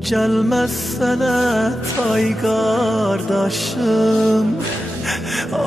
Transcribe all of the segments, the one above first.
Gelmezsene tay kardeşim.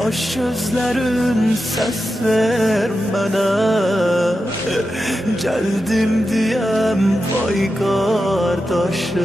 Aş gözlerin ses vermene Geldim diyem vay kardeşim.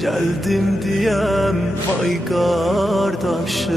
Geldim diyem vay kardeşim.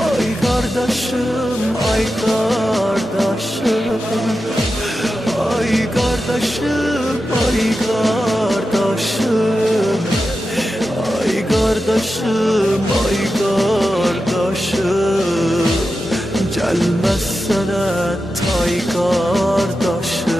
Ay kardeşim, ay kardeşim ay kardeşim Ay kardeşim, ay kardeşim. Gelmezsene tay kardeşim.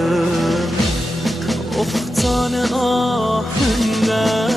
Of tane ahından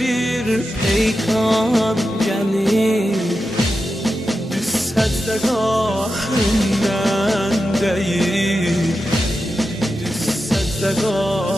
bir peykan gelir. Düşsət də qahından değil. Düşsət də qahından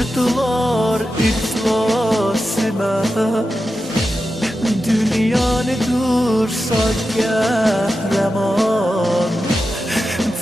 vurdular iflasıma Dünyanı dursa qəhrəman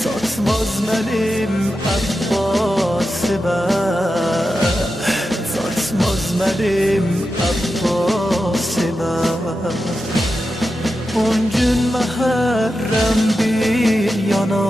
Tatmaz mənim Abbasıma Tatmaz mənim Abbasıma On gün məhərrəm bir yana.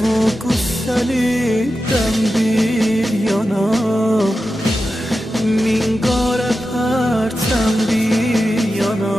Bu qüssəlikdən bir yana Min qara pərtəm bir yana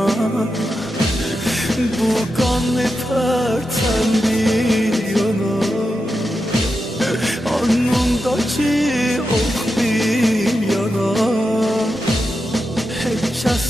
Bu qanlı pərtəm bir yana Alnımdakı ox bir yana Heç kəs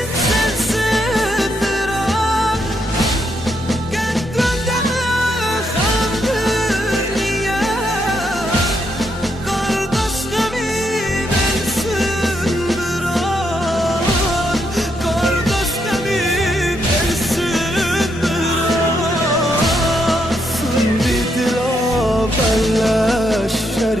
bəlləşərim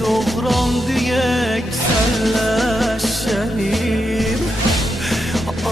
Doğran diyək səlləşərim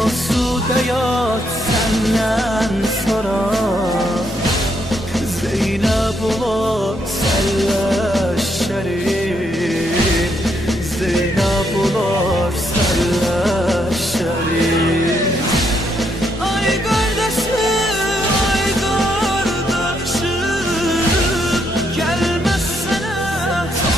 Asude yat senden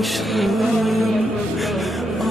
kardeşim.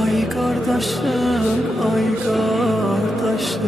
Ay kardeşim, ay kardeşim.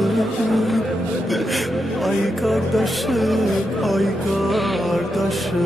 Ay kardeşim, ay kardeşim.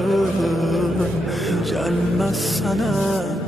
Gelmezsene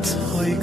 tay